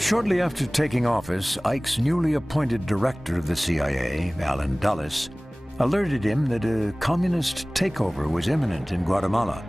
Shortly after taking office, Ike's newly appointed director of the CIA, Allen Dulles, alerted him that a communist takeover was imminent in Guatemala.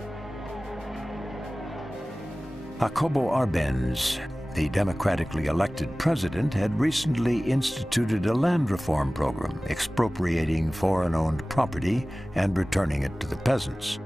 Jacobo Arbenz, the democratically elected president, had recently instituted a land reform program expropriating foreign-owned property and returning it to the peasants.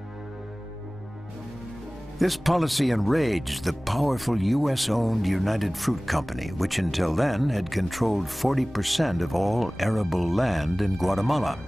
This policy enraged the powerful U.S.-owned United Fruit Company, which until then had controlled 40% of all arable land in Guatemala.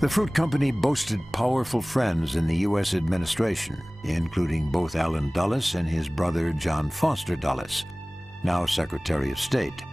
The fruit company boasted powerful friends in the U.S. administration, including both Allen Dulles and his brother John Foster Dulles, now Secretary of State,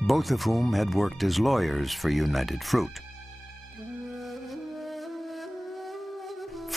both of whom had worked as lawyers for United Fruit.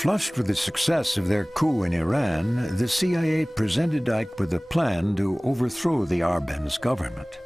Flushed with the success of their coup in Iran, the CIA presented Ike with a plan to overthrow the Arbenz government.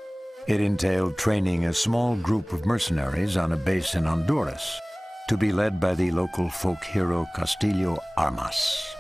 It entailed training a small group of mercenaries on a base in Honduras, to be led by the local folk hero Castillo Armas.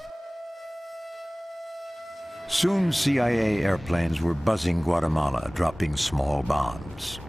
Soon CIA airplanes were buzzing Guatemala, dropping small bombs.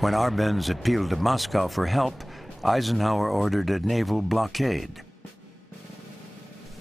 When Arbenz appealed to Moscow for help, Eisenhower ordered a naval blockade.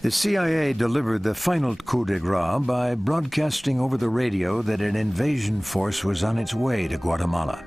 The CIA delivered the final coup de grace by broadcasting over the radio that an invasion force was on its way to Guatemala.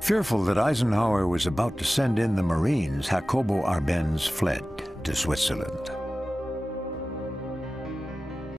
Fearful that Eisenhower was about to send in the Marines, Jacobo Arbenz fled to Switzerland.